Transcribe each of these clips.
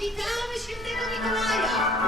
Witamy świętego Mikołaja!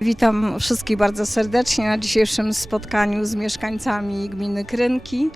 Witam wszystkich bardzo serdecznie na dzisiejszym spotkaniu z mieszkańcami gminy Krynki.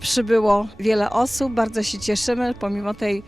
Przybyło wiele osób, bardzo się cieszymy pomimo tej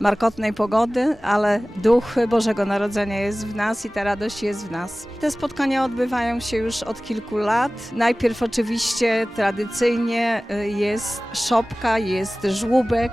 markotnej pogody, ale duch Bożego Narodzenia jest w nas i ta radość jest w nas. Te spotkania odbywają się już od kilku lat. Najpierw oczywiście tradycyjnie y, jest szopka, jest żłóbek,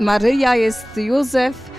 Maryja, jest Józef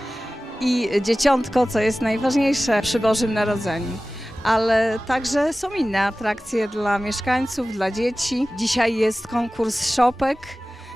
i dzieciątko, co jest najważniejsze przy Bożym Narodzeniu ale także są inne atrakcje dla mieszkańców, dla dzieci. Dzisiaj jest konkurs szopek.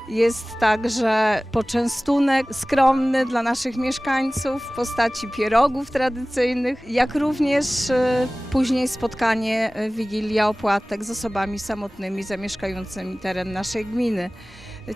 Jest także poczęstunek skromny dla naszych mieszkańców w postaci pierogów tradycyjnych, jak również e, później spotkanie e, Wigilia Opłatek z osobami samotnymi zamieszkającymi teren naszej gminy.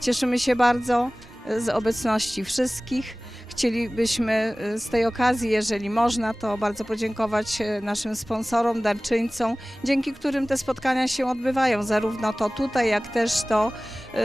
Cieszymy się bardzo z obecności wszystkich. Chcielibyśmy e, z tej okazji, jeżeli można, to bardzo podziękować e, naszym sponsorom, darczyńcom, dzięki którym te spotkania się odbywają, zarówno to tutaj, jak też to e,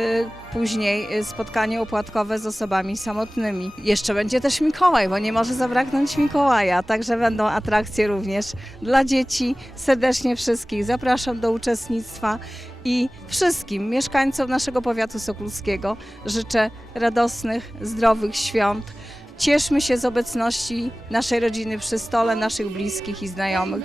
później spotkanie opłatkowe z osobami samotnymi. Jeszcze będzie też Mikołaj, bo nie może zabraknąć Mikołaja, także będą atrakcje również dla dzieci. Serdecznie wszystkich zapraszam do uczestnictwa i wszystkim mieszkańcom naszego powiatu sokulskiego życzę radosnych, zdrowych świąt. Cieszmy się z obecności naszej rodziny przy stole, naszych bliskich i znajomych.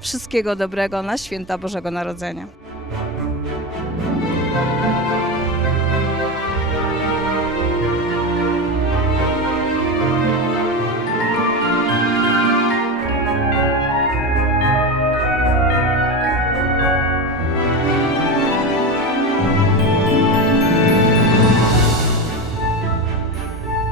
Wszystkiego dobrego na święta Bożego Narodzenia.